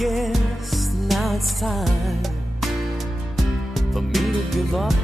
Guess now it's time for me to give up.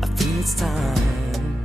I feel it's time.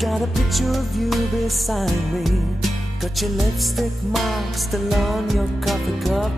Got a picture of you beside me. Got your lipstick mark still on your coffee cup.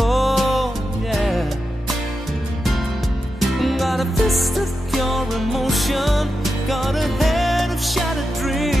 Oh, yeah. Got a fist of pure emotion. Got a head of shattered dreams.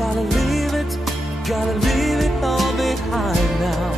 Gotta leave it, gotta leave it all behind now.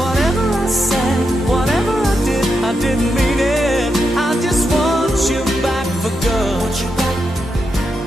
Whatever I said, whatever I did, I didn't mean it. I just want you back for good. Want you back,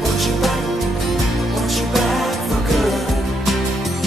want you back, want you back for good.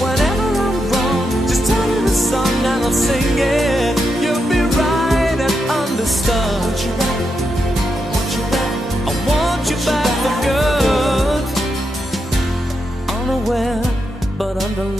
Whenever I'm wrong, just tell me the song and I'll sing it. You'll be right and understood.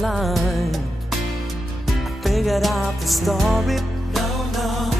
Underlined, I figured out the story. No, no,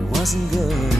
it wasn't good.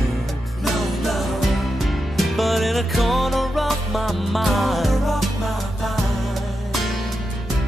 No, no, but in a corner of my mind,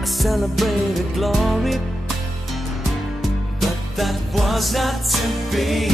I celebrated glory. But that was not to be.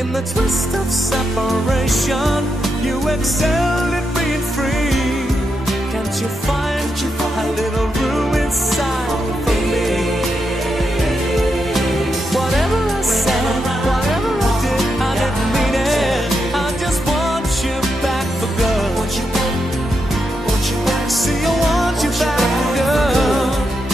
In the twist of separation, you excelled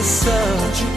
understood. Want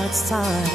it's time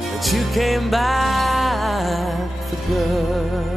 that you came back for good.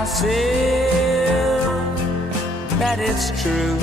Myself that it's true.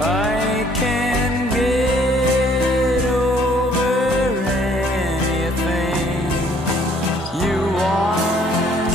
I can get over anything you want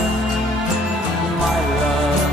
my love,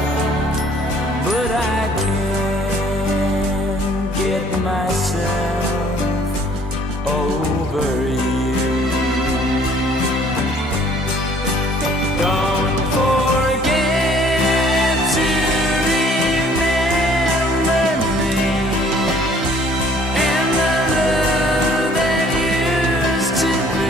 but I can't get myself over you.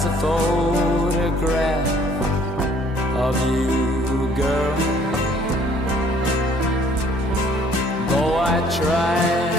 As a photograph of you, girl. Though I try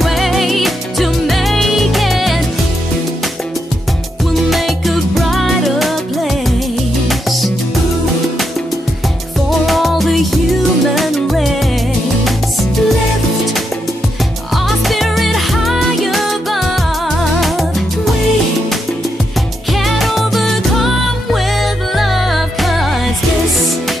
peace.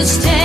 understand.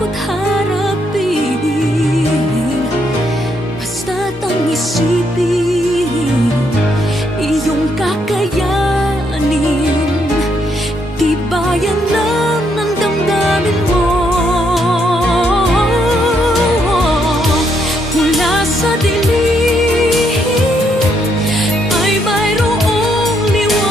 不谈